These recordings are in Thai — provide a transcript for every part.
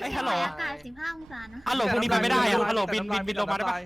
ไอ้ฮัลโหลอากาศ15องศานะฮัลโหลพรุ่งนี้บินไม่ได้อะฮัลโหลบินบินบินลงมาได้ปะ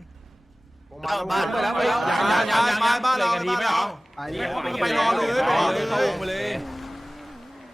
มาบ้านไปแล้วไปยังยังยังยังบ้านบ้านเราเลยกันดีไหมเหรอไปรอเลยไปรอเลยเข้าวงไปเลย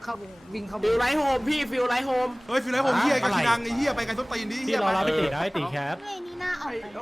เข้าวิ่งเข้าฟิลไลท์โฮมพี่ฟิลไลท์โฮมเฮ้ยฟิลไลท์ผมเฮียกับชินังไอ้เฮียไปกันต้นตีนดิที่รอรับไปติดนะไอ้ติแคปเฮ้ยนี่น่าออกไปน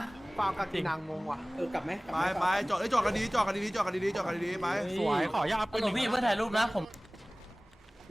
ะฟาร์มกับกินางงงว่ะเออกลับไหมกลับไปไหมไปจอดเอ้ยจอดกันดีจอดกันดีจอดกันดีจอดกันดีไปสวยขออยากหลวงพี่เพื่อถ่ายรูปนะผมอย่า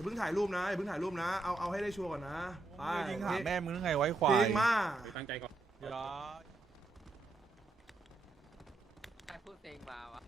เพิ่งถ่ายรูปนะอย่าเพิ่งถ่ายรูปนะ เอาเอาให้ได้ชัวร์ก่อนนะไปยิงหาแม่มึงไงไว้ควาเพลยงมาตั้งใจก่อนพูดเองมาวะ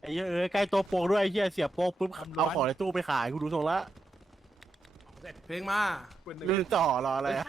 ไอ้เหี้ยเอ้ยใกล้ตัวโปกด้วยไอ้เหี้ยเสียบโปกปุ๊บเอาของในตู้ไปขายกูดูทรงละเพลงมาลืมจ่อรออะไรอะ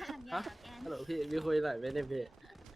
ฮัลโหลพี่พี่คุยหน่อยไม่ได้พี่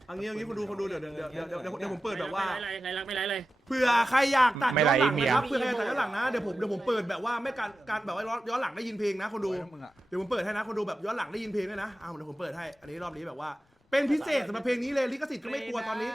เอางี้เอางี้คนดูคนดูเดี๋ยวเดี๋ยวเดี๋ยวเดี๋ยวเดี๋ยวเดี๋ยวผมเปิดแบบว่า ไม่ไรไรรักไม่ไรเลย เผื่อใครอยากตัดย้อนหลังนะครับเผื่อใครอยากตัดย้อนหลังนะเดี๋ยวผมเดี๋ยวผมเปิดแบบว่าไม่การการแบบว่าย้อนหลังได้ยินเพลงนะคนดูมึงอะเดี๋ยวผมเปิดให้นะคนดูแบบย้อนหลังได้ยินเพลงด้วยนะอ้าวเดี๋ยวผมเปิดให้อันนี้รอบนี้แบบว่า เป็นพิเศษสำหรับเพลงนี้เลยลิขสิทธิ์ก็ไม่กลัวตอนนี้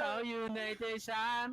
เขาอยู่ในใจฉัน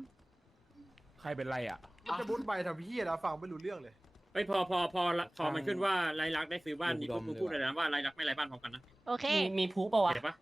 ใครเป็นไรอะจะบุญไปทำพี่แล้วฟังไม่รู้เรื่องเลยไอ้ยพอพอพอละพอมันขึ้นว่าไรลักษณ์ได้ซื้อบ้านนี่พวกมึงพูดอะไรนะว่าไรลักษณ์ไม่ไรบ้านพร้อมกันนะโอเคมีมีพูปะวะเห็นปะ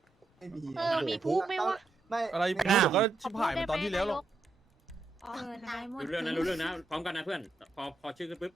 ไม่มีเออมีพูไม่ว่าไม่อะไรไม่รู้เดี๋ยวก็ชิบหายเหมือนตอนที่แล้วหรอกอ๋อเออตายหมดรู้เรื่องนะรู้เรื่องนะพร้อมกันนะเพื่อน พอพอชื่อขึ้นปุ๊บ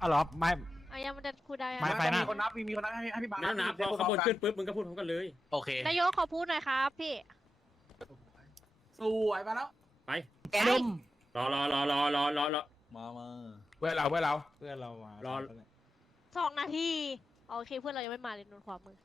อ๋อเหรอไม่ เอายังมันจะพูดได้ยังไม่ไฟหน้า มีคนนับมีมีคนนับให้ให้พี่บางนั่นนะพอขบวนขึ้นปุ๊บมึงก็พูดพร้อมกันเลย โอเค นายกขอพูดหน่อยครับพี่ สวยมาแล้วไป แกมรอรอรอรอรอรอรอ มามาเพื่อนเราเพื่อนเราเพื่อนเรามารอ สองนาที โอเคเพื่อนเรายังไม่มาเลยนนขวามือ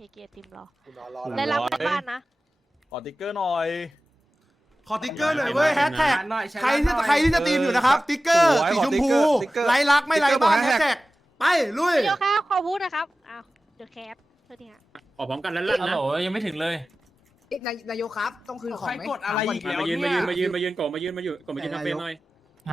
เฮเกียติมรอรอรอได้รับในบ้านนะขอติ๊กเกอร์หน่อยขอติ๊กเกอร์หน่อยเว้ยแฮชแท็กหน่อยใครที่ใครที่จะตีมอยู่นะครับติ๊กเกอร์สีชมพูไร้รักไม่ไร้บ้านแฮชแท็กไปลุยนายกครับขอพูดนะครับอ้าวเดี๋ยวแคปเพื่อที่ฮะขอพร้อมกันแล้วลั่นฮัลนะโหลยังไม่ถึงเลยนายกครับต้องคืนของใครไหมกดอะไรอีกแล้วมายืนเนี่มายยืนมายืนมายืนโกมายืนมาอยู่โกมายืนทำเฟซหน่อย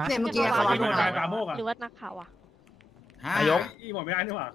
เนี่ยเมื่อกี้ไม่เขาได้ว่าหรือว่านักข่าวอะนายกอีหมดไม่ได้นี่หว่า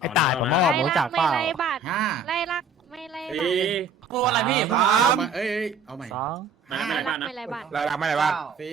ไอ้ตายผมบอกรู้จักเปไม่ล่าไล่บ้านห้าไล่รักไม่ไล่เอ้บ้านยพูดอะไรพี่สามเอ้ยเอาใหม่สองไม่ไม่ไรบ้านนะไม่ไล่บ้านเราเราไม่ได้บ้านฟี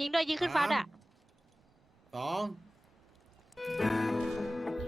ยิงด้วยยิงขึ้นฟ้าอะสอง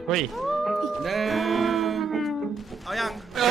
เฮ้ยหนึ่งเอายังเออ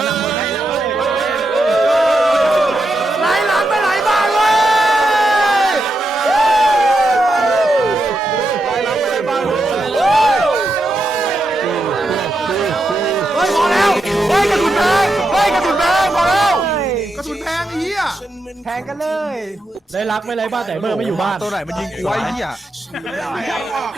ได้รักไม่ไรบ้านแต่เบอร์ไม่อยู่บ้านตัวไหนมันยิงกูไอ้เหี้ย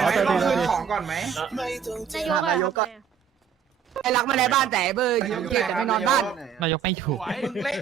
เอาตัวดีตัวดีของก่อนไหม นายกอะไอ้รักมาในบ้านแต่เบอร์ยิงเกตแต่ไม่นอนบ้าน นายกไม่อยู่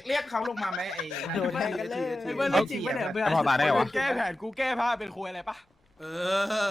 เรียกเขาลงมาไหมไอ้โดนแทงกันเลยเบอร์เรื่องจริงปะเนี่ยเบอร์พอตาได้หรอแก้แผนกูแก้ผ้าเป็นคุยอะไรปะ เอ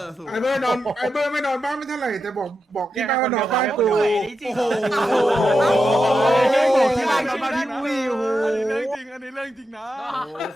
อสวยไอเบอร์นอนไอเบอร์ไม่นอนบ้านไม่เท่าไหร่แต่บอกบอกที่บ้านว่านอนบ้านกูโอ้โหบอกที่บ้านนอนบ้านพี่อุ้ยโอ้โหอันนี้เรื่องจริงอันนี้เรื่องจริงนะ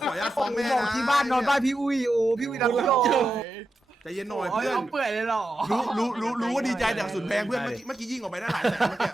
ขออนุญาตฟ้องแม่บอกนะที่บ้านนอนบ้านพี่อุ้ยโอ้พี่อุ้ยดังโลใจเย็นหน่อยเพื่อนเอาเปื่อยเลยหรอรู้รู้รู้รู้ว่าดีใจแต่กระสุนแพงเพื่อนเมื่อกี้เมื่อกี้ยิงออกไปได้หลายแสนเมื่อกี้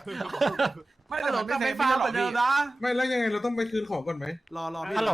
ไม่แต่เราไม่ฟ้าเหมือนเดิมนะ ไม่แล้วยังไงเราต้องไปคืนของก่อนไหมรอรอพี่ฮัลโหล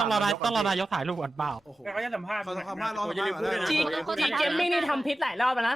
ต้องรอนายต้องรอนายกถ่ายรูปก่อนเปล่าโอ้โหเขาจะสัมภาษณ์เขาสัมภาษณ์รอจะได้พูดด้วยนะจริงจริงเกมมิ่งนี่ทำพิษหลายรอบนะ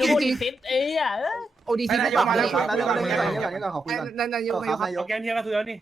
จริงจริงพิษเอ้ยโอดีซีนายกมาแล้วครับนายกนายกนายกนายกขอบคุณนายกนายกเอาแกนเทียร์ก็ซื้อแล้วนี่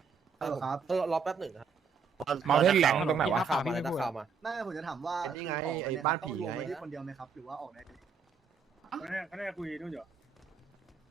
ครับเออรอแป๊บหนึ่งครับเมาเล่นแหลงตรงไหนวะข่าวพี่ไม่พูดน่าผมจะถามว่านี่ไงไอ้บ้านผีไงที่คนเดียวไหมครับหรือว่าออกได้เขาได้คุยนู่นอยู่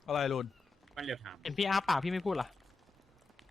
อะไรลุน มันเหลียวถามเห็นพี่อาปากพี่ไม่พูดล่ะ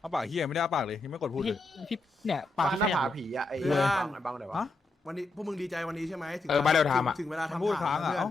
อ้าปากเฮียไม่ได้อ้าปากเลยยังไม่กดพูดเลพี่ย พี่เนี่ยปากพี่ขยับอะไอ้เพื่อนไอ้บ้างไหนวะฮะ วันนี้พวกมึงดีใจวันนี้ใช่ไหมถึงเออมาเร็วทำอะ ถึงเวลามันทำพูดค้างอะเพื่น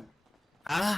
เอ้า อะ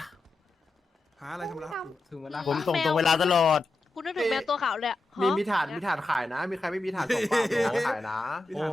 หาอะไรทำละถึงเวลาผมส่งตรงเวลาตลอด คุณนึกถึงแมวตัวขาวเลยมีมีฐานมีฐานขายนะ มีใครไม่มีฐานส่งเปล่าขายนะ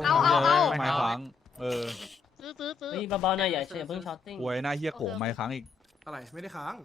เอาเอาเอา ไม่ค้างเออซื้อซื้อซื้อนี่เบาๆหน่อยอย่าเพิ่งช็อตติ้ง หวยหน้าเฮียโขงไม่ค้างอีกอะไรไม่ได้ค้าง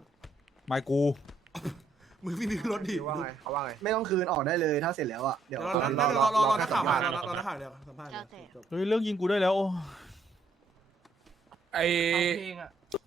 ไม่กู มือพี่มีขึ้นรถดิว่าไงเขาว่าไง ไม่ต้องคืนออกได้เลยถ้าเสร็จแล้วอะเดี๋เดี๋ยยววรอรอรอรอรอนักข่าวมารอรอนักข่าวเดี๋ยวสัมภาษณ์เดี๋ยวจบเฮ้ยเรื่องยิงกูได้แล้วโอ้ไอ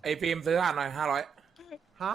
ไอฟิล์มซื้อผ่านหน่อยห้าร้อย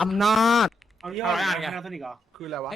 อำนาจ เอาเยอะเอาอะไรอะนาสนิทเหรอคืออะไรวะ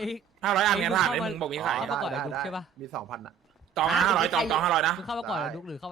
ห้าร้อยอันเนี้ยผ่านไอ้มึงบอกมีขายได้ได้ได้มีสองพันอะ จองห้าร้อยจองจองห้าร้อยนะเข้ามาก่อนดุกหรือเข้า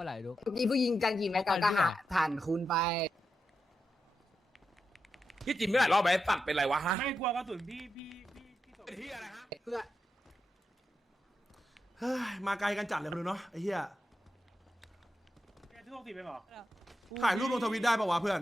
มีผู้ยิงกันกี่แม็กก็หาฐานคูณไป พี่จิมไม่หลายรอบไปตัดเป็นไรวะฮะไม่กลัวกระสุนพี่พี่พี่พี่ตกที่อะไรฮะเฮ้ยมาไกลกันจัดเลยคุณดูเนาะไอ้เหี้ยซื้อหกสิบไปหรอถ่ายรูปลงทวิตได้ปะวะเพื่อน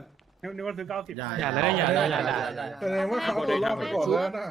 นึกว่าซื้อเก้าสิบอย่าเลยอย่าเลยอย่าเลยแสดงว่าเขาเอาตัวรอดไปก่อนแล้วนะ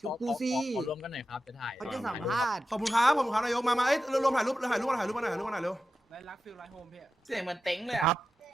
ชุบกูซี่รวมกันหน่อยครับจะถ่ายเขาจะสัมภาษณ์ขอบคุณครับขอบคุณครับนายกมามาเอ้ยรวมถ่ายรูปถ่ายรูปกันถ่ายรูปกันหน่อยถ่ายรูปกันหน่อยเร็วไรลักฟิลไลท์โฮมพี่เสียงเหมือนเต็งเลยอะ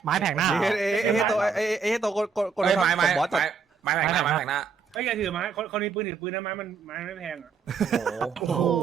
ไม้แผงหน้าเอ้เอ้เอ้ตัวเอ้เอ้ตัวกดกดกดไม้ไม้ไม้บอสจัดไม้แผงหน้าไม้แผงหน้าเฮ้ยอย่าถือไม้คนคนนี้ปืนถือปืนนะไม้มันไม้ไม่แพงอะ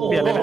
เปลี่ยนเลยนะ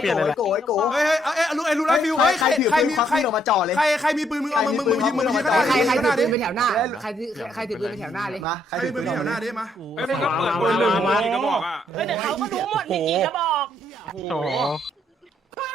เปลี่ยนเลยโก้ไอ้โก้เฮ้ยเฮ้ยเอ้ยเอ้ยลูกไอ้ลูกไอ้ฟิวเฮ้ยใครถือใครปืนมีควักใครปืนออกมาจ่อเลยใครใครมีปืนมึงเอามึงมึงมึงยิงมึงยิงขนาดใครใครขนาดถืดิอปืนไปแถวหน้าใครถือใครถือปืนไปแถวหน้าเลยมาใครมีปืนแถวหน้าดิมาเฮ้ยมึงก็เปิดปืนหนึ่งมาก็บอกอะเฮ้ยเดี๋ยวเขาก็รู้หมดมีกี่กระบอก โอ้โห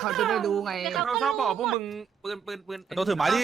เขาจะได้ดูไงเดี๋ยวเขาก็รู้หมดปืนปืนปืนตัวถือไม้ดิ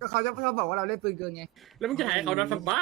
ก็เขาจะชอบบอกว่าเราเล่นปืนเกินไงแล้วมึงจะให้เขานัดสบ้า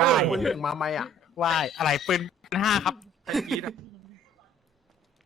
ว่ายปืนหนึ่งมาไหมอะว่ายอะไรปืนห้าครับ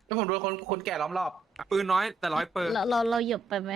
แล้วผมโดนคนคนแก่ล้อมรอบ ปืนน้อยแต่ร้อยเปิดเราเราเราหยบไปไหม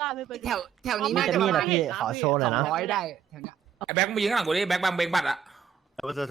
กล้าไม่เป็นแถวแถวนี้น่าจะประมาณขอโชว์หน่อยนะร้อยได้แถวเนี้ยไอ้แบ็คมึงยิงข้างหลังกูดิแบ็คบังเบงบัตรอะ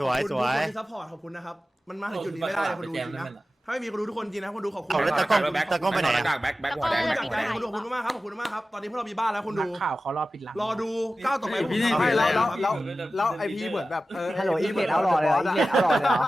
สวยสวยขอบคุณทุกคนที่ซัพพอร์ตขอบคุณนะครับ มันมาถึงจุดนี้ไม่ได้เลยคนดูจริงนะ ถ้าไม่มีคนดูทุกคนจริงนะคนดูขอบคุณเอาแล้วตะกล้องแบ็คตะกล้องไปไหนอะดักแบ็คแบ็คหัวแดง ขอบแบ็คคุณหัวใจแดงคนดูขอบคุณมากครับขอบคุณมากครับตอนนี้พวกเรามีบ้านแล้วคนดู ข่าวเขารอปิดหลังรอดูก้าวต่อไปผมพี่นี่ทำให้แล้แล้ววแล้วแล้วไอพีเหมือนแบบเออฮัลโหลอีเมลเอาหล่อเลยอีเมลเอาหล่อเลยเหรอ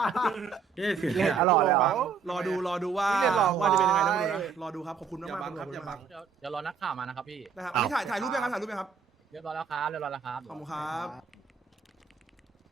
อีเมลเอาหล่อเลยเหรอ รอดูรอดูว่าเรียกรอว่าจะเป็นยังไงนะไว้คุณดูนะรอดูครับขอบคุณมากๆครับอย่าบังเดี๋ยวรอนักข่าวมานะครับพี่นะครับอันนี้ถ่ายถ่ายรูปยังครับถ่ายรูปยังครับเรียบร้อยแล้วครับเรียบร้อยแล้วครับ ขอบคุณครับ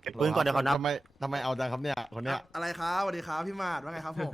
เก็บปืนก่อนเดี๋ยวเขานับทำไมทำไมเอาจังครับเนี่ยคนเนี้ยอะไรครับสวัสดีครับพี่มาดว่าไงครับผม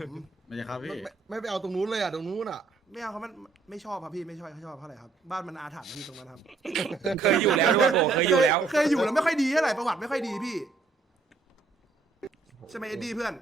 ไม่ใช่ครับพี่ ไม่ไม่ไปเอาตรงนู้นเลยอะตรงนู้นอะไม่เอาครับมันไม่ชอบครับพี่ไม่ชอบไม่ชอบเท่าไหร่ครับบ้านมันอาถรรพ์พี่ตรงนั้นครับเคยอยู่แล้วด้วยโบเคยอยู่แล้วเคยอยู่แล้วไม่ค่อยดีเท่าไหร่ประวัติไม่ค่อยดีพี่ใช่ไหมเอ็ดดี้เพื่อน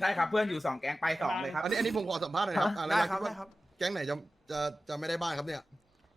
ใช่ครับเพื่อนอยู่สองแก๊งไปสองเลยครับอันนี้อันนี้ผมขอสัมภาษณ์หน่อยครับอะแล้วได้ครับดว่าได้ครับ แก๊งไหนจะจะจะไม่ได้บ้านครับเนี่ย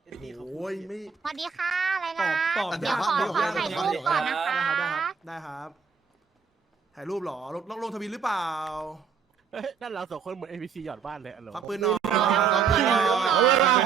โอ้ยไม่สวัสดีค่ะอะไรตอล่ะบตอบเดี๋ยวขอขอถ่ายรูปก่อนนะคะ ได้ครับได้ครับถ่ายรูปเหรอลงลงลงทวิตหรือเปล่าเฮ้ยนั่นเราสองคนเหมือน NPC หยอดบ้านเลยอะเหรอ พักปืนหน่อย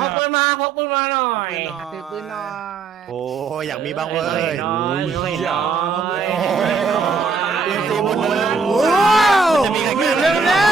พกปืนมาพกปืนมาหน่อยถือปืนหน่อย โอ้ยอยากมีบ้างเว้ยน้อยน้อยปืนตีหมดเลยว้าวจะมีใครเร็เร็ววเร็เร็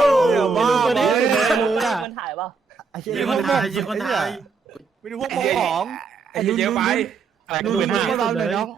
ววเดี๋ยวบ้าตัวนี้มืออะมันถ่ายป่ะ ยิงคนไทยยิงคนไทยไม่ดูพวกของไอ้เหี้ยเยอะไปอะไรปืนห้าเราหน่อยน้อง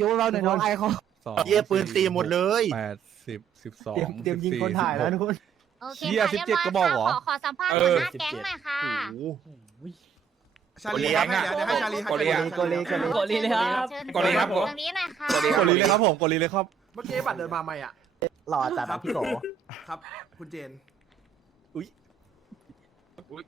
ยูเราหน่อยน้องไอเขาสองเยี่ยปืนตีหมดเลยแปดสิบสิบสองเตรียมเตรียมยิงคนถ่ายแล้วทุกคนโอเคเชี่ยค่ะ17กระบอกเหรอขอขอสัมภาษณ์หัวหน้าแก๊งหน่อยค่ะชาลีครับเดี๋ยวเดี๋ยวให้ชาลีให้ชาลีโกลีโกลีโกลีเลยครับโกลีครับผมตรงนี้หน่อยค่ะโกลีกดลีเลยครับผมกดลีเลยครับเมื่อกี้บัตรเดินมาใหม่อะหล่อจัดนะพี่โกครับ คุณเจน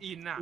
อินอะ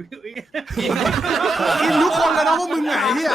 อินทุกคนเลยนะพวกมึงไงเฮีย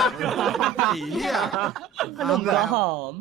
ไอ้เฮียขนมก็หอม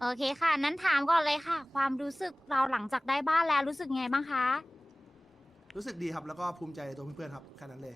โอเคค่ะ นั้นถามก่อนเลยค่ะ ความรู้สึกเราหลังจากได้บ้านแล้วรู้สึกไงบ้างคะ รู้สึกดีครับแล้วก็ภูมิใจในตัวเพื่อนๆครับแค่นั้นเลย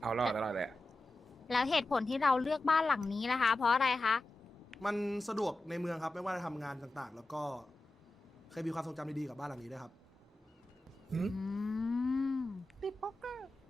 เอารอดรอดเลยแล้วเหตุผลที่เราเลือกบ้านหลังนี้นะคะ เพราะอะไรคะ มันสะดวกในเมืองครับ ไม่ว่าจะทำงานต่างๆ แล้วก็ เคยมีความทรงจำดีๆกับบ้านหลังนี้ด้วยครับ อืม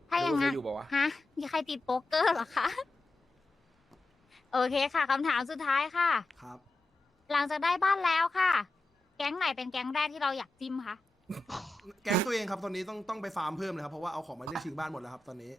ถ้าอย่างเคนั้ยนอยู่บอกว่าฮะ มีใครติดโป๊กเกอร์เหรอคะ โอเคค่ะคำถามสุดท้ายค่ะ ครับ หลังจากได้บ้านแล้วค่ะ แก๊งไหนเป็นแก๊งแรกที่เราอยากจิ้มคะ แก๊งตัวเองครับตอนนี้ต้องต้องไปฟาร์มเพิ่มเลยครับเพราะว่าเอาของมาเล่นชิงบ้านหมดแล้วครับ ตอนนี้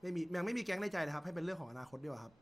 ไม่มียังไม่มีแก๊งในใจเลยครับ ให้เป็นเรื่องของอนาคตดีกว่าครับ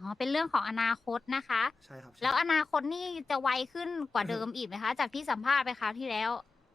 อ๋อ เป็นเรื่องของอนาคตนะคะ ใช่ครับใช่แล้วอนาคตนี่จะไวขึ้นกว่าเดิมอีกไหมคะ จากที่สัมภาษณ์ไปคราวที่แล้ว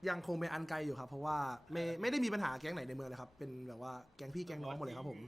ยังคงเป็นอันไกลอยู่ครับ เพราะว่าไม่ไม่ได้มีปัญหาแก๊งไหนในเมืองเลยครับ เป็นแบบว่าแก๊งพี่แก๊งน้องหมดเลยครับผม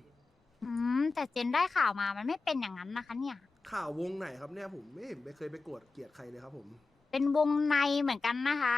อืมแต่เจนได้ข่าวมามันไม่เป็นอย่างนั้นนะคะ เนี่ย ข่าววงไหนครับเนี่ยผมไม่เห็นไม่เคยไปโกรธเกลียดใครเลยครับผม เป็นวงในเหมือนกันนะคะ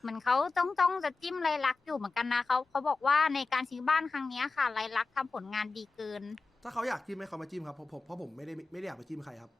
เหมือนเขาต้องต้องจะจิ้มไรลักษณ์อยู่เหมือนกันนะเขาเขาบอกว่าในการชิงบ้านครั้งเนี้ยค่ะไรลักษณ์ทำผลงานดีเกิน ถ้าเขาอยากจิ้มให้เขามาจิ้มครับเพราะผมเพราะผมไม่ได้ไม่ได้อยากไปจิ้มใครครับ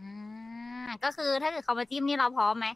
อ่าก็คือถ้าเกิดเขามาจิ้มนี่เราพร้อมไหม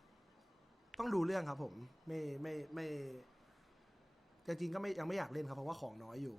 ต้องดูเรื่องครับผม ไม่ไม่ไม่จริงๆก็ไม่ยังไม่อยากเล่นครับเพราะว่าของน้อยอยู่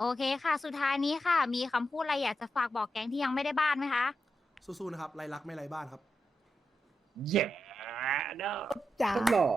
โอเคค่ะ สุดท้ายนี้ค่ะ มีคำพูดอะไรอยากจะฝากบอกแก๊งที่ยังไม่ได้บ้านไหมคะ สู้ๆนะครับไรลักไม่ไรบ้านครับ เย้จ้าหล่อ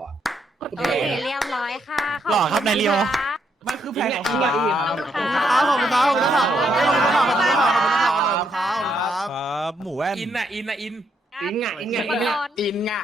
โอเคเรียบร้อยค่ะขหล่อครับนายเลียวค่ะมันคือแพงของอีกอะอีกอะขอบคุณค่ะครับขอบคุณครับขอบคุณครับขอบคุณครับขอบคุณครับขอบคุณครับขอบคุณครับขอบคุณครับ ครับ หมูแว่น อินน่ะอินน่ะอิน อินงะอินงะอินงะอินงะ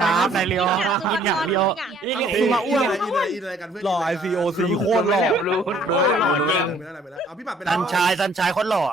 ครับนายเลียวกินอย่างเดียวนี่ไงอินอะไรอินอะไรอินอะไรกันเพื่อนหล่อ ICOC โคตรหล่อรู้รู้หล่อจริงไม่ได้ไม่ได้เอาพี่ปัดไปสันชายสันชายคนหล่อ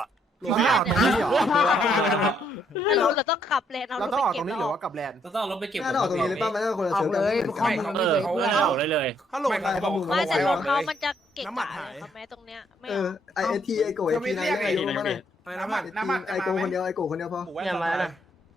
พี่เอาตรงนี้เหรอไม่รู้เราต้องขับเลนเอาเรารถต้องไปออกเก็ตรบงนี้หรือว่ากลับแลนด์ต้องเราไปเก็บน่าจะออกตรงนี้เลยป่ะไม่ต้องคนละเสือกันเออเขาไม่เอาเลยเลยฮัลโหลไม่นายเขาบอกไม่แต่รถเขามันจะเกะน้ำหมักะดหายเลยเขาแม้ตรงเนี้ยไม่เอเอาอไอทีไอโกไอทีนายไอโกมาเลยอะไรนะมันน้ำมันไอโกคนเดียวไอโกคนเดียวพอหมูแว่นอย่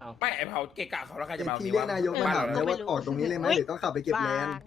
ามานะไม่ไอเผาเกะกะเขาแล้วใครไอจะมาทีเรียกนายกมาถามเอแล้วอว่าออกตรงนี้เลยไหมหรือต้องขับไปเก็บแลนด์บาง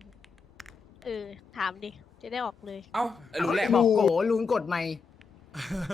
เออ ถามดิ จะได้ออกเลย เอ้ารู้แหละ บอกโกลุงกดไม่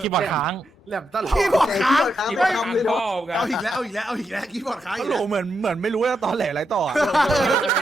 คีย์บอร์ดค้างแหลมตลอดคีย์บอร์ดค้างค้างที่ไม่ว่าทำเลยพ่อเนาะกันเอาอีกแล้วเอาอีกแล้วเอาอีกแล้วคีย์บอร์ดค้างฮัอีลกโหลแล้วเหมือนเหมือนไม่รู้ว่าตอนแหลอะไรต่ออะ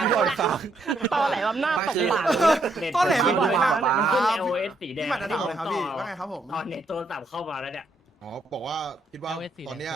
พี่บอลค้าง ตอแหลว่าหน้าตกปากต้นแหลมมันปาปาก มันขึ้น LOS สีแดงพี่ปัดอะไรครับพี่ว่าไงครับผม ตอนเน็ตโทรศัพท์เข้ามาแล้วเนี่ย อ๋อ บอกว่าคิดว่าตอนเนี้ย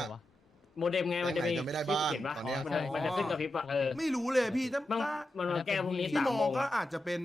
โมเด็มไงมันจะมียังไม่ได้บ้านเห็นปะตอนเนี้ย มันจะมันจะขึ้นกระพริบอะเออไม่รู้เลยพี่ถ้ามันถ้ามันมาแก้พรุ่งนี้ที่สามมโมองงก็อาจจะเป็น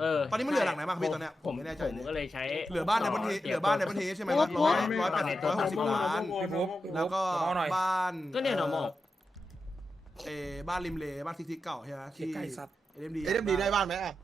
เออตอนนี้มันเหลือหลังไหนบ้างพี่ตอนเนี้ยผมไม่แน่ใจผมเลยก็เลยใช้เหลือบ้านในประเทศเหลือบ้านในประเทศใช่ไหมครับร้อยร้อยแปดสิบร้อยหกสิบล้านพี่ปุ๊บแล้วก็เอาหน่อยบ้านก็เนี่ย normal เออบ้านริมเลบ้านซิกซิกเก่าใช่ไหมที่ไก่สัตว์เอ็มดีเอ็มดีได้บ้านไหมอะ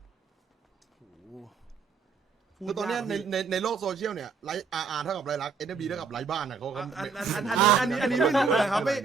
คือตอนเนี้ยในในในโลกโซเชียลเนี่ยไลฟ์อาร์อาร์เท่ากับไรลักเอ็มดีเท่ากับไรบ้านอะเขาอัเขานอันอันอันอันนี้อันนี้อันนี้ไม่รู้เลยครับไม่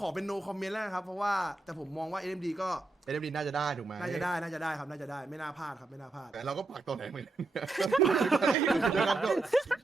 ขอเป็น no comment แล้วนะครับเพราะว่าแต่ผมมองว่า NMD ก็เอ็มดีน่าจะได้ถูกไหมน่าจะได้น่าจะได้ครับน่าจะได้ไม่น่าพลาดครับไม่น่าพลาดแต่เราก็ปักตัวไหนเหมือนกันเดี๋ยวครับก็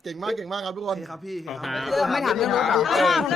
เก่งมากเก่งมากครับทุกโอคนเคครับพี่โอเคครับเออไม่ถามเรื่องรถเหรอ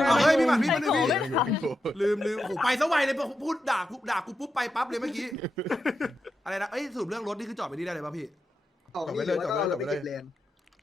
เอาเฮ้ยพี่หมันพี่มาหนึ่งพี่ลืมลืมโอ้โหไปซะไวเลยพูดด่ากูด่ากูปุ๊บไปปั๊บเลยเมื่อกี้อะไรนะเอ้ยสรุปเรื่องรถนี่คือจอดไปนี่ได้เลยป่ะพี่ ออกนี่หรือว่าต้องเอาเราไปเก็บแลนด์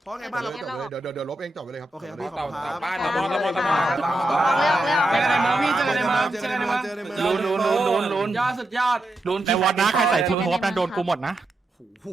เพราะไงบ้านเราจบเลยเดี๋ยวเดี๋ยวเดี๋ยวลบเองจบไปเลยครับโอเคครับต่พี่อขอบคุณคต่อรับ บ้านต่อบ้านต่อบ้านต่อบ้านต่อบ้านเร็วเร็วเจอในเมืองพี่เจอเจอในในเมืเมือองงเจอในเมืองเจอในเมืองลุ้นลุ้นลุ้นลุ้นลุ้นยอดสุดยอดลุ้นในวันนะใครใส่ชุดโฮปนั่นโดนกูหมดนะ โอ้โห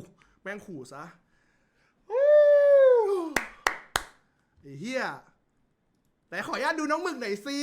แม่งขู่ซะไอ้เหี้ยแต่ขออนุญาตดูน้องหมึกหน่อยสิ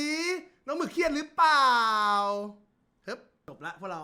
น้องหมึกเครียดหรือเปล่าเฮ้ยจบละพวกเรา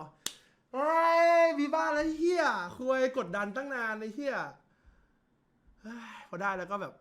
เฮ้ยมีบ้านแล้วเหี้ยคุยกดดันตั้งนานไอ้เหี้ยเฮ้ยพอได้แล้วก็แบบ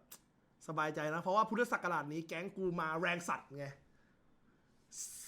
สบายใจนะ เพราะว่าพุทธศักราชนี้แก๊งกูมาแรงสัตว์ไง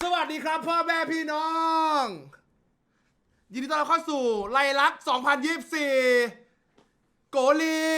สวัสดีครับพ่อแม่พี่น้อง ยินดีต้อนรับเข้าสู่ไลลัก 2024 โกลี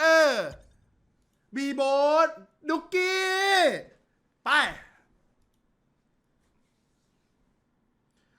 เออ บีโบสดุกกี้ ไป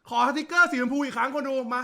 ขอสติกเกอร์สีชมพูอีกครั้งคนดูมา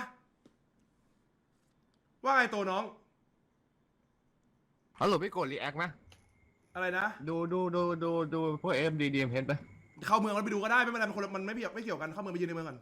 ว่าไงตัวน้อง ฮัลโหลพี่โกดรีแอคไหมอะไรนะ ดูดูดูดูดูพวกเอ็มดีดีเอ็มเพนไปเข้าเมืองแล้วไปดูก็ได้ไม่เป็นไรมันคนละมันไม่เกี่ยวไม่เกี่ยวกันเข้าเมืองไปยืนในเมืองก่อน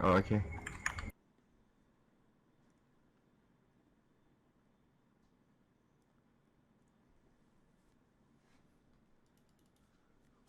โอเค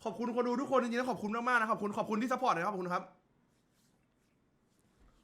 ขอบคุณคนดูทุกคนจริงๆนะขอบคุณมากๆนะขอบคุณขอบคุณที่ซัพพอร์ตนะครับขอบคุณครับ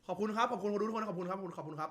ขอบคุณครับ ขอบคุณคนดูทุกคนขอบคุณครับขอบคุณขอบคุณครับ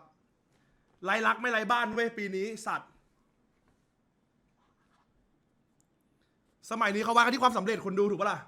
ไรลักษ์ไม่ไรบ้านเว้ยปีนี้สัตว์ สมัยนี้เขาว่ากันที่ความสำเร็จคนดูถูกปะล่ะ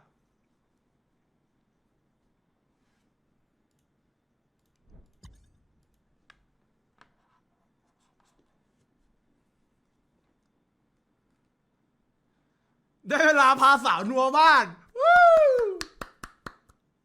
ได้เวลาพาสาวนัวบ้านวู้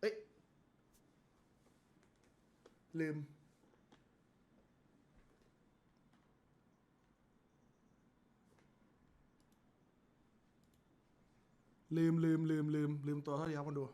เอ้ย ลืม ลืมลืมลืมลืมลืมตัวเท่าทีครับคนดู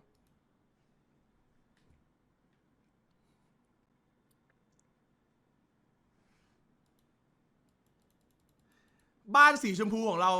บ้านสีชมพูของเรา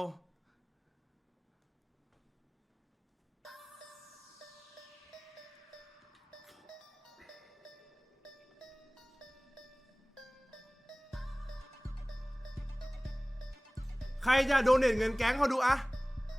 ใครจะโดเนทเงินแก๊งเขาดูอะ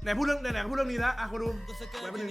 ไหนพูดเรื่องไหนไหนพูดเรื่องนี้แล้วอะคนดูไว้แป๊บนึง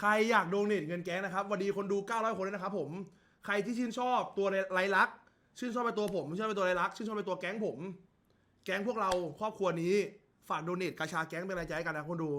ใครอยากโดเนทเงินแก๊งนะครับวันดีคนดู 900 คนเลยนะครับผมใครที่ชื่นชอบตัวไรลักษณ์ชื่นชอบไปตัวผมชื่นชอบไปตัวไรลักษณ์ชื่นชอบไปตัวแก๊งผม แก๊งพวกเราครอบครัวนี้ฝากโดเนทกาชาแก๊งเป็นกำลังใจให้กันนะคนดู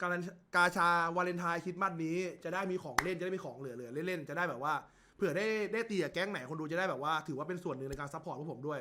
การกาชาวาเลนไทน์คริดมัดนี้จะได้มีของเล่นจะได้มีของเหลือๆเล่นๆจะได้แบบว่าเผื่อได้ได้ตีกับแก๊งไหนคนดูจะได้แบบว่า ถือว่าเป็นส่วนหนึ่งในการซัพพอร์ตพวกผมด้วย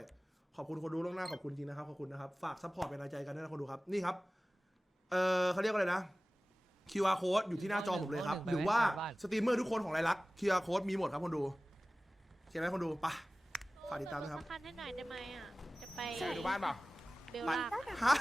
ขอบคุณคนดูล่วงหน้าขอบคุณจริงนะครับขอบคุณนะครับ ฝากซัพพอร์ตเป็นกำลังใจกันด้วยนะคนดูครับ นี่ครับ เออเขาเรียกว่าอะไรนะ QR code อยู่ที่หน้าจอผมเลยครับ หรือว่าสตรีมเมอร์ทุกคนของไรลักษณ์ QR code มีหมดครับคนดูใช่ไหมคนดูไปะฝากติดตามนะครับสคันให้หน่อยได้ไหมอะ จะไปไปดูบ้านเปล่า เบลล่า ฮะ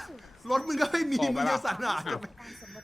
รถมึงก็ไม่มีออกไปมึงจะปะสรรหาจะ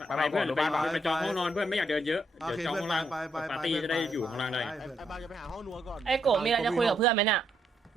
ไปไป ไปไปเพื่อนดูไปบ้านเปล่าไปจองห้องนอนเพื่อนไม่อยากเดินเยอะโอเดี๋ยวเคจองเพื่อนห้องล่างไปไปไปปาร์ตี้จะได้อยู่ข้างล่างได้ปเพื่อนไอ้บางจะไปหาห้องนัวก่อน ไอ้โกะมีอะไรจะคุยกับเพื่อนไหมเนี่ย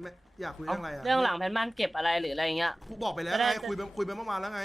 ไม่อยากคุยเรื่องอะไรอะเรื่องหลังแผนบ้านเก็บอะไรหรืออะไรเงี้ย กูบอกไปแล้วไม่ได้ ไงคุยไปคุยไปเมื่อวานแล้วไง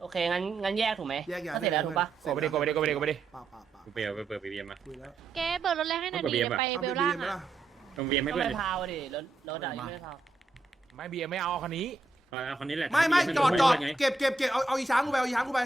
โอเคงั้นงั้นแยกถูกไหมแยกย้ายก็เสร็จแล้วถูกปะกดไปดิกดไปดิกดไปดิกดไปดิป่าป่าป่ากูเปลไปเปิดไปเบียร์มา คุยแล้วเก๊เบิร์รถแรกให้หน่อยเอาดีไปจะไปเอาเบไปลล่าเรียนไหมล่ะต้องเบียร์ไม่ก็เพื่อนไม่พาวดิรถรถอะยังไม่ได้พาวไม่เบียร์ไม่เอาคันนี้เอาคนนี้แหละไม่ไม่จอดจอดไงเก็บเก็บเก็บเอาเอาอีช้างกูไปเอาอีช้างกูไป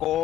โอ้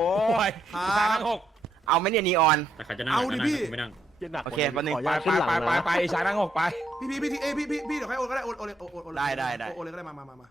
ยครับ สามหกเอาไหมเนี่ยนีออนแต่เขาจะนั่งเอาดิพี่ ไม่นั่ง เหี้ยหนักโอเคกว่าแป๊บนึง ขออนุไปญาตไปขึ้นหลังไปไปนะไปช้างนั่งหกไป พี่พี่พี่เอยพี่พี่พี่เดี๋ยวให้โอนก็ได้โอนโอนเลยโอนโอนโอนเลยได้ได้ได้ โอนเลยก็ได้มามามามา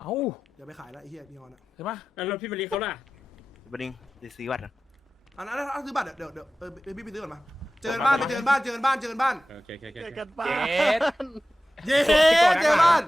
เอ้าเดี๋ยวไปขายแล้วไอ้เหี้ยพี่ออนอะใช่ปะแล้วรถพี่มารีเขาล่ะบันนึงจะซื้อบัตรอันนั้นถ้าซื้อบัตรเดี๋ยวเดี๋ยวเออพี่พี่ไปซื้อก่อนมาเจอกันบ้านไปเจอกันบ้านเจอกันบ้านเจอกันบ้าน โอเคโอเคโอเคเจอกันป้าเจ็ด เย้เจอบ้าน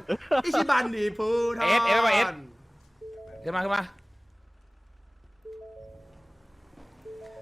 อิชิบันดีพูทอนเอสเอสไปเอส ขึ้นมาขึ้นมา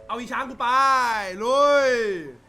เอาอีช้างกูไปลุยเ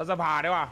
ราสภาได้ป่ะ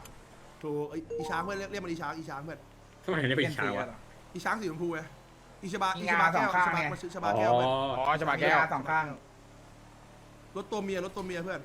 ถูกไอ้อีช้างเพื่อนเรียกเรียกมันอีช้างอีช้างเพื่อนทำไมได้เป็นเช้าวะอีช้างสีชมพูไงอีชบามีอีงาชบาแก้วสองข้างชบาไงมันชื่อชอ๋บาแก้วอเพื่อนอ๋อจะมามีแก้วงาสองข้างรถตัวเมียรถตัวเมียเพื่อน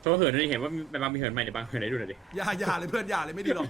โชว์เหินนี่เห็นว่าเป็นบางมีเหินใหม่เดี๋ยวบางเหินได้ดูหน่อยดิอย่าอย่าเลยเพื่อนอย่าเลยไม่ดีหรอก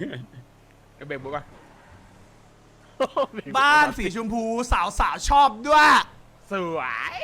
เดี๋ยวเบรกบุ๊กป่ะบ้านสีชมพูสาวสาวชอบด้วย สวย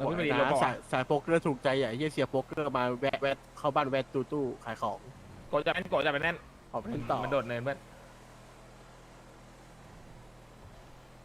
เราไม่มีรถบอกสายสายโป๊กเกอร์ถูกใจใหญ่เฮียเสียโป๊กเกอร์มาแวะแวะเข้าบ้านแวะตู้ตู้ขายของกดจะเป็นกดจะเป็นแน่นออกไปเล่นต่อมันโดดเนินเพื่อน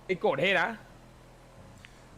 ไอ้โกรธเท่นะ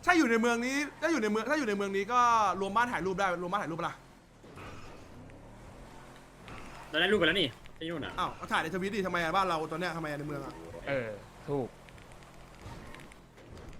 ถ้าอยู่ในเมืองนี้ถ้าอยู่ในเมืองถ้าอยู่ในเมืองนี้ก็รวมบ้านถ่ายรูปได้รวมบ้านถ่ายรูปปะล่ะเราได้รูปไปแล้วนี่ที่นู่นอะอ้าวก็ถ่ายในทวิตดิทำไมอะบ้านเราตอนเนี้ยทำไมอะในเมืองอะเออถูก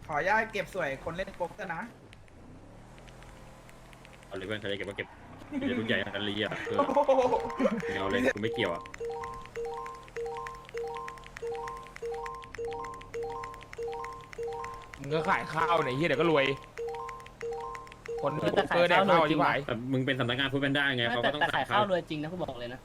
ขออนุญาตเก็บสวยคนเล่นโป๊กเกอร์นะ เอาเลยเพื่อนใครจะเก็บก็เก็บเดี๋ยวรุ่นใหญ่กันลีอะเออไม่เอาเลยกูไม่เกี่ยวอะมึงก็ขายข้าวเนี่ยเฮียเดี๋ยวก็รวย คนเออแต่เกอร์แดกขายข้าวข้าวรวยจริที่งหายแต่มึงเป็นสำนักงานฟู้ดแพนด้าไงเขาแต่ก็ต้องแต่ขาขายยข้าข้าววรวยจริงนะกูบอกเลยนะ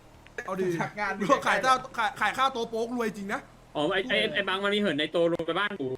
เอาดิจัดงานรวมขายข้าวขายขายข้าวโต๊ะโป๊กรวยจริงนะอ๋อไอ้ไอ้ไอ้บางมันมีเหินในตัวลงไปบ้านกู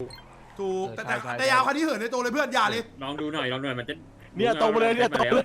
ถูกแต่แต่แต่ยาวคันนี้เหินในตัวเลยเพื่อนอย่าเลยลองดูหน่อยลองดูหน่อยมันจะ เนี่ยตรงไปเลยเนี่ยตรงไปเลย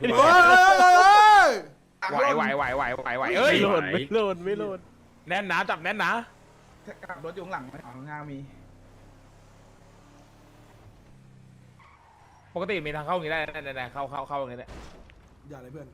เฮ้ยไหวไหวไหวไหวไหวไหวเอ้ยไม่โหลดไม่โหลดไม่โหลดแน่นนะจับแน่นนะกับรถอยู่ข้างหลังไหมอ๋องามี ปกติมีทางเข้าอย่างนี้ได้แน่ๆเข้าเข้าเข้าอย่างนี้แหละอย่าเลยเพื่อน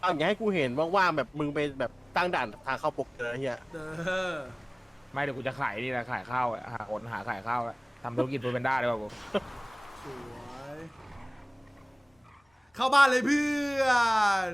เอาอย่างให้กูเห็นว่างๆแบบมึงไปแบบตั้งด่านทางเข้าโป๊กเกอร์เฮียเด้อ ไม่เดี๋ยวกูจะขายนี่นะขายข้าวอะหาคนหาขายข้าวอะทำธุรกิจฟู้ดแพนด้าได้ป่ะกูสวยเข้าบ้านเลยเพื่อน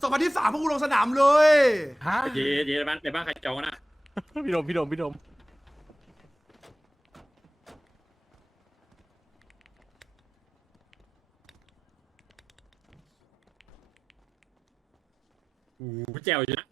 สองพันที่สามพวกกูลงสนามเลย ฮะเจ๊เจ๊ในบ้านในบ้านใครจองนะพี่ดมพี่ดมพี่ดมโอ้โหแจ๋วอยู่นะ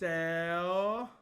แจ๋วบ้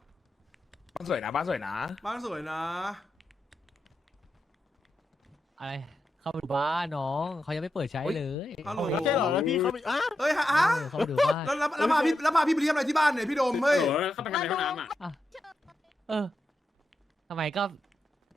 านสวยนะบ้านสวยนะบ้านสวยนะ อะไรเข้ามาดูบ้านน้องเขายังไม่เปิดใช้เลยฮัลโหลไม่ใช่หรอแล้วพี่เขาไปอ้าเฮ้ยฮะเอฮะอเข้ามาดูบ้านแล้วแล้วแล้วพาพี่แล้วพาพี่ไปเลี้ยงอะไรที่บ้านเนี่ยพี่โดมโอ้เฮ้ย โหแล้วเข้าไปทำในห้องน้ำอะ เออทำไมก็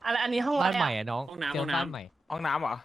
อะไรอันนี้ห้องอะไรบ้านอะใหม่อะน้องห้องน้ำเจห้อองน้ำ บ้านใหม่ห้องน้ำเหรอ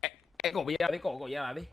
เอ๊ะเอ๊ะโกบเยี่ยมดิโกบโกบเยี่ยมดิ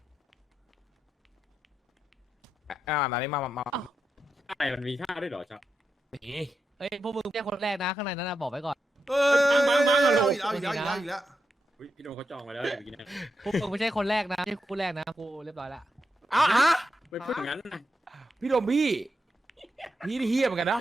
อะอ่ามานี่มามามาอะไรมันมีท่าด้วยเหรอชักนี่ เอ้ยพวกมึงไม่ใช่คนแรกนะข้างในนั้นนะบอกไว้ก่อนเอ้ยมามามาเอาอีกแล้วเอาอีกแล้วเอาอีกแล้วเอาอีกแล้วอุ๊ยพี่โดนเขาจองไว้แล้วเดี๋ยวไปกินนะพวกมึงไม่ใช่คนแรกนะไม่ใช่คู่แรกนะกูเรียบร้อยละอ้าวฮะไม่พูดอย่างนั้นนะพี่โดมพี่พี่นี่เฮี้ยเหมือนกันนะ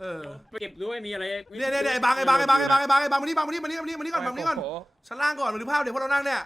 เออไปเก็บด้วยมีอะไรเนี่ยเนี่ยเนี่ยไอ้บางไอ้บางไอ้บางไอ้บางไอ้บางไอ้บางมานี่บางมานี่มานี่มานี่มานี่ก่อนมานี่ก่อนโโห ชั้นล่างก่อนมาดูภาพเดี๋ยวพวกเรานั่งเนี่ย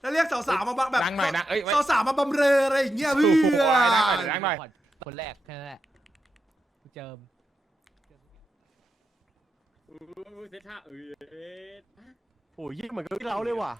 แล้วเรียกสาวๆมาแบบนั่งหน่อยนะเอ้ยไม่สาวๆมาบำเรออะไรอย่างเงี้ยเพื่โอ้โหอนั่งหน่อยนนั่งหน่อย คนแรกแค่นั้นแหละกูเจิม ออู้เซท่าเอ้ยโอ้ยยิ่งเหมือนกับที่เราเลยว่ะ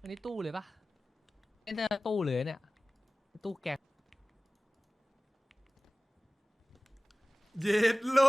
อันนี้ตู้เลยปะนี่น่าจะตู้เลยเนี่ย ตู้แกงเย็ดโล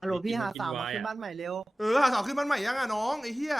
ฮัลโหลพี่หาสาวมาขึ้นบ้านใหม่เร็ว เออหาสาวขึ้นบ้านใหม่ยังอะน้องไอ้เหี้ย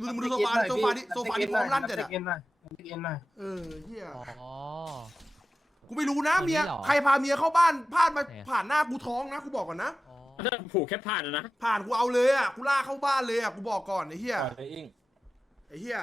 มึงมึงดูโซฟาดิโซฟาดิโซฟาที่พร้อมลั่นจัดอะเออเหี้ยอ๋อ กูไม่รู้นะคนนี้เมียเหรอใครพาเมียเข้าบ้านพลาดมาไหนอะ ผ่านหน้ากูท้องนะกูบอกก่อนนะอ๋อถ้าผูกแค่ผ่านนะนะผ่านกูเอาเลยอะกูล่ากเข้าบ้านเลยอะกูบอกก่อนไอ้เหี้ยไอ้เหี้ย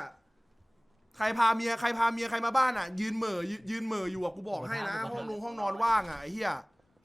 ใครพาเมียใครพาเมียใครมาบ้านอะ ยืนเหม่อยืนยืนเหม่ออยู่อะกูบอกให้นะห้องนงห้องนอนว่างอะไอ้เหี้ย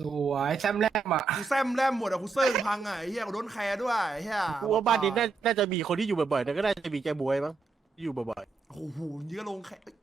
สวยแซมแรมอะกูแซมแลมหมดอะกูเซิร์งพังอะไอ้เหี้ยกูโดนแคร์ด้วยไอ้เหี้ยกูว่าบ้านนี้น่าน่าจะมีคนที่อยู่บ่อยๆแต่ก็น่าจะมีแกบวยมั้งที่อยู่บ่อยโอ้โหเยอะลงแขกเอ้ย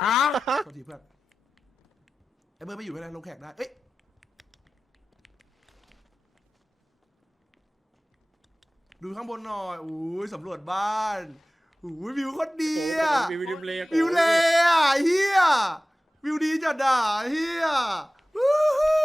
ๆฮะโทษทีเพื่อน ไอ้เบิร์ดไม่อยู่ไม่เป็นไรลงแขกได้ เอ้ยดูข้างบนหน่อยอุ้ยสำรวจบ้านอุ้ยวิวโคตรดีอะวิววิวเลยอะวิวเลยอะเฮียวิวดีจัดอะเฮียวู้ฮู้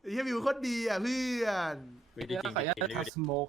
ไอ้เฮียวิวโคตรดีอะเพื่อนวิวจริงๆจริงๆวิวจริงสโมก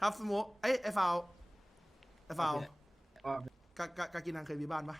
ทับสโมกเอ้ยไอ้ฟาวไอ้ฟาวกากากากินังเคยมีบ้านปะ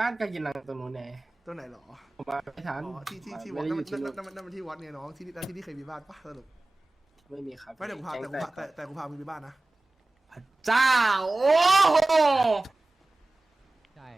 บ้านกากินังตรงนู้นแน่ตัวไหนหรอ ผมมาไม่ทันอ๋อที่ที่ที่วัดนั่นมันนั่นมันนั่นมันที่วัดไงน้องที่นี่แล้วที่นี่เคยมีบ้านปะสรุปไม่มีครับไม่แต่กูพาแต่กูพาแต่แต่กูพามึงมีบ้านนะเจ้า โอ้โหใช่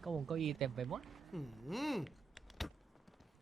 เก็วงเก้าอี้เต็มไปหมดอืม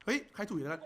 เฮ้ยใครถุยแล้ว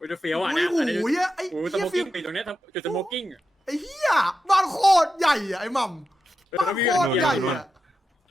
วิวจะเฟี้ยวอะอุ้ยนะโอ้อันนี้โหเหี้ยไอ้โอ้ยสเฮียโมฟิกิ้ลงปีตรงเนี้ยจุดสโมกิ้งอะไอ้เฮียบ้านโคตรใหญ่อะไอ้หม่ำเออบ้านแล้ววิวโคตรใหญ่อยู่อะ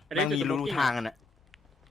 อันนี้จุดสโมกิ้งอะ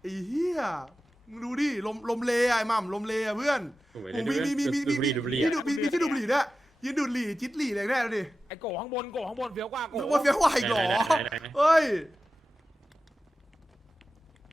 ไอ้เฮียมึงดูดิลมลมเลอะไอ้หม่ำลมเลอะเพื่อนสวยโอ้เลยมีมีมีมีมีดูบุหรี่มีดูดูบุหรี่มีมีที่ดูบุหรี่ด้วยยืนดูดหรี่จิตหรี่อะไรแน่เลยดิไอ้โกข้างบนโกข้างบนเฟี้ยวกว่าโกนึกว่าเฟี้ยวไหวอีกเหรอได้ได้ได้ได้เฮ้ย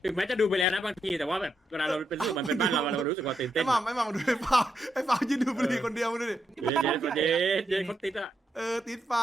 ถึงแม้จะดูไปแล้วนะบางทีแต่ว่าแบบเวลาเราเป็นรู้สึกมันเป็นบ้านเราเรารู้สึกว่าตื่นเต้ไอ้นหม่ำไอ้หม่ำดูไอ้ฟ้าไอ้ฟ้ายืนดูดบุหรี่คนเดียวมึงดูดิ เย็นเย็นเย็นเย็นคนติดอะ เออติดไฟ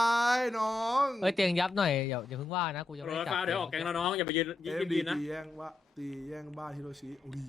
น้องเอ้ยเตียงยับหน่อยอย่าอย่าเพิ่งว่านะกูยังรไม่ถได้จับฟ้าเดี๋ยวออกแกงแล้วน้องอย่าไปยืนยืเอ็นมดียืนนะตีแย่งว่าตีแย่งบ้านฮิโรชิโอ้ดี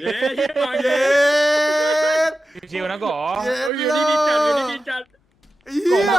เย้เย้เย็ดชิวๆนะโกเย็ดวิเลวยดีจัดวิวดีจัดไอ้เหี้ย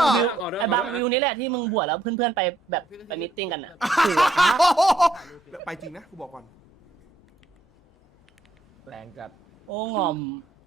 ไอ้บางวิวนี่แหละที่มึงบวชแล้วเพื่อนๆไปแบบไปมิทติ้งกันอะไปจริงนะกูบอกก่อนแรงจัดโอ้งอม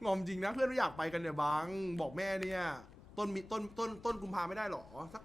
งอมจริงนะเพื่อนไม่อยากไปกันเนี่ยบังบอกแม่เนี่ย ต้นมีต้นต้นต้นกุมภาไม่ได้หรอสัก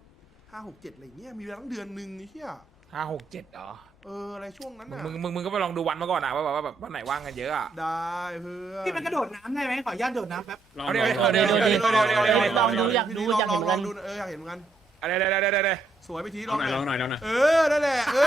ห้าหกเจ็ดอะไรเงี้ยมีเวลาตั้งเดือนหนึ่งไอ้เหี้ยห้าหกเจ็ดเหรอเอออะไรช่วงนั้นน่ะมึงมึงมึงก็ไปลองดูวันมาก่อนนะว่าแบบว่าแบบวันไหนว่างกันเยอะอะได้เพื่อนพี่มันกระโดดน้ำได้ไหมขออนุญาตโดดน้ำแป๊บลองเอาเดี๋ยวลองเดี๋ยวเดี๋ยวเดี๋ยวเดี๋ยวเดี๋ยวเดี๋ยวเดี๋ยวลองดูอยากดูอยากเห็นเหมือนกันลงดูเอออยากเห็นเหมือนกันอะไรเดี๋ยวเดี๋ยวเดี๋ยวเดี๋ยวสวยไปทีลลอองงหหน่น่ออยยลองหน่อยลองหน่อยเออนั่นแหละเอ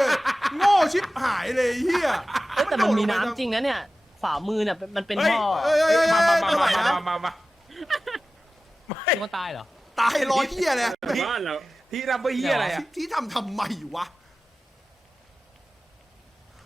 อโง่ชิบหายเลยไอ้เฮียเอ้ยแต่มันมีน้ำจริงนะเนี่ยขวามือเนี่ยมันเป็นเฮ้ยท่อเอ้ยเอ้ยเอ้ยมาเอ้ยมาไม่ไหวมานะมามามา มีคนตายเหรอ ตายร้อยเฮียเลยบ้านเราที่ทำเพื่อเฮียอะไรอะที่ที่ทำทำไมวะ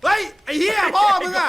เฮ้ยไอ้เฮียพ่อมึงอะ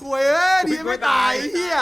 ขวยเอ้ยดีไม่ตายไอ้เฮีย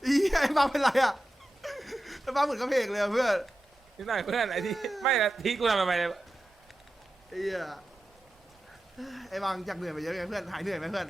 ไอ้เฮียไอ้บ้าเป็นไรอะไอ้บ้าเหมือนกระเพกเลยอะเพื่อนนิดหน่อยเพื่อนไอ้ที่ไม่ละที่กูทำทำไมเนี่ยไอ้เฮียไอ้บางจากเหนื่อยไปเยอะไงเพื่อนหายเหนื่อยไหมเพื่อน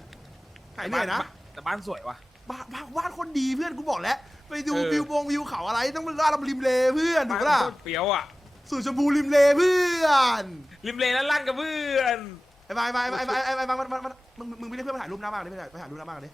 หายเหนื่อยนะแต่บ้านสวยว่ะบ้านบ้านบ้านคนดีเพื่อนกูบอกแล้ว ไปดูเออ วิวบงวิวเขาอะไรต้องเป็นร้านริมเลเพื่อนถูกปะล่ะโคตรเฟี้ยวอะ สูตรชมพูริมเลเพื่อนริมเลแล้วลั่นกับเพื่อน ไอ้บางไอ้บางไอ้บางไอ้บางไอ้บางมันมันมันมึงมึงไม่ได้เพื่อนมาถ่ายรูปหน้าบ้านเลยไปถ่ายไปถ่ายรูปหน้าบ้านเลย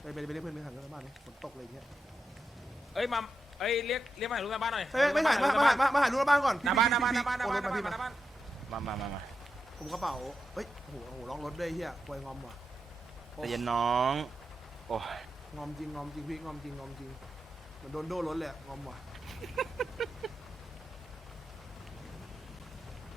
ไปไปไปเรียกเพื่อนไปถ่ายรูปหน้าบ้านเลยฝนตกอะไรอย่างเงี้ยเอ้ยมาเอ้ยเรียกเรียกมาถ่ายรูปหน้าบ้านหน่อยเฮ้ยไม่ถ่ายมามาถ่ายมามาถ่ายรูปหน้าบ้านก่อนหน้าบ้านหน้าบ้านหน้าบ้านหน้าโอบ้านรหถน้ามาบ้านพี่หน้ามาบ้านมามามามาผมกระเป๋าเฮ้ยโอ้โหโอ้โหล็อกรถด้วยเฮียควยงอมว่ะ ใจเย็นน้อง โอ้ย งอมจริงงอมจริงพี่งอมจริงงอมจริงเหมือนโดนโดนรถเลยอะงอมว่ะ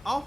เอ้า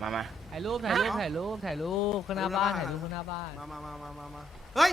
มามาถ่ายรูปถ่ายรูปถ่ายรูปถ่ายรูปข้างหน้าบ้านถ่ายรูปข้างหน้าบ้านมามามามามามาเฮ้ย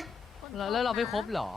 แล้วแล้วเราไม่ครบเหรอ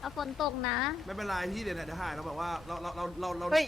แล้วฝนตกนะไม่เป็นไรพี่เดี๋ยวเดี๋ยวถ่ายเราแบบว่าเราเราเราเราเราเฮ้ย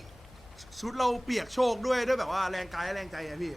ชุดเราเปียกโชกด้วยด้วยแบบว่าแรงกายและแรงใจไงพี่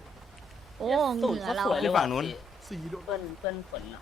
โอ้เหสูตงื่รอเขาเราสวยเลยว่ะฝั่งนู้นสีโดน เพื่อนเพื่อนฝนอะ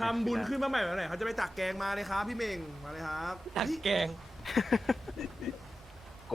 ทำบุญขึ้นมาใหม่เมื่อไหร่เขาจะไปตักแกงมาเลยครับพี่เม่งมาเลยครับตักแกง โก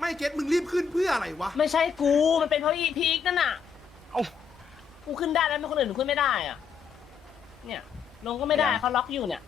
ไม่เก็ตมึงรีบขึ้นเพื่ออะไรวะไม่ใช่กู มันเป็นเพราะอีพีกนั่นน่ะ เอ้ากูขึ้นได้แล้วไม่คนอื่นขึ้นไม่ได้อะ เนี่ย ลงก็ไม่ได้เขาล็อกอยู่เนี่ย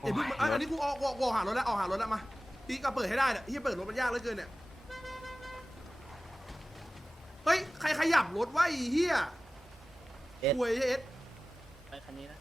เอ้ยเพิ่งมาอันนี้กูออกออกออกหารถแล้วออกหารถแล้วมาพี่ก็เปิดให้ได้เนี่ยที่เปิดรถมันยากเหลือเกินเนี่ย เฮ้ย ใครขยับรถวะไอ้เหี้ย เอ็ด ป่วยเอ็ดไปคันนี้นะ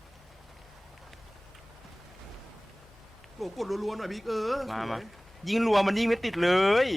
โหกดรัวๆหน่อยพี่เออมามาสวยยิงรัวมันยิงไม่ติดเลย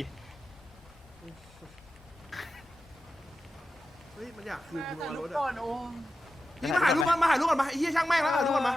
เฮ้ยมันอยากคืนกูมารถอะพี่มาถ่ายรูปก่อนมาถ่ายรูปก่อนมาไอ้เหี้ยช่างแม่งแล้วถ่ายรูปก่อนมา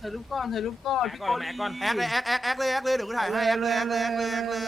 ถ่ายรูปก่อนถ่ายรูปก่อนแอคก่อนแอคก่อนแอคเลยแอคแอคแอคเลยแอคเลยเดี๋ยวกูถ่ายให้แอคเลยแอคเลยแอคเลยแอคเล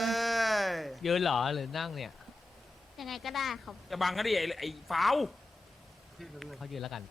ยยืนเหรอหรือนั่งเนี่ยยังไงก็ได้ครับ จะบังก็ดิไอ้ไอ้ฟ้าว เขายืนแล้วกัน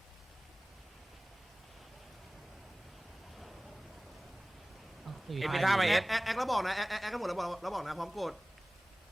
อ้าวไม่มีเอ็ดใครไปท่าไหมแอเอ็คดแอคแอคแล้วบอกนะแอคแอคแอคกันหมดแล้วบอกแล้วบอกนะพร้อมกด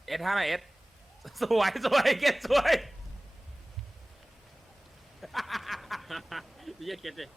เอ็ดท่าไหนเอ็ดสวยสวยเก็ตสวยเรียกเก็ตเลย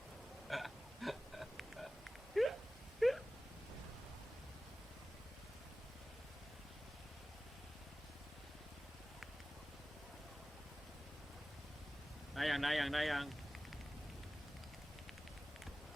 ได้ยังได้ยังได้ยัง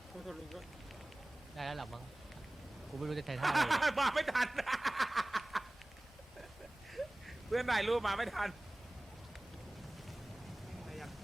โทษโทษลุงก็ได้แล้วหรอมั้งกูไม่รู้จะใช้ท่าอะไรมาไม่ทัน เพื่อนถ่ายรูปมาไม่ทัน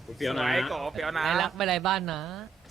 กูเฟี้ยวสนะวยก่อเฟี้ยวนะไม่รักไม่ไรบ้านนะ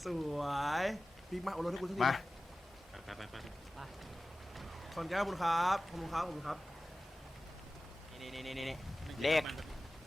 สวยพี่มาเอารถให้กูสักทีมาไปไปไปขอนแก้วขอบคุณครับขอบคุณครับขอบคุณครับนี่นี่นี่นี่ไปเลข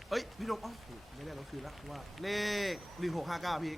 เอ้ยพี่นกอ๋อไม่ได้รถคืนแล้วว่าเลขหนึ่งหกห้าเก้าพี่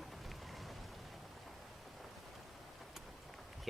โอเค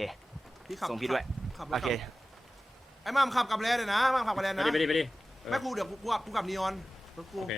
พี่ขับส่งพี่ด้วย ขับรถโอเคขับไอ้มามขับกับแลนด์เลยนะมามขับกับแลนด์ไปนะดิไปดิไปดิ เออ แม่กูเดี๋ยวกูกูขับกูขับนีออนรถกูโอเค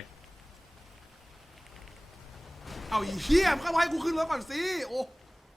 เอาอีเหี้ยมงเข้ามาให้กูขึ้นรถก่อนสิโอ้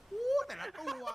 โหแต่ละตัว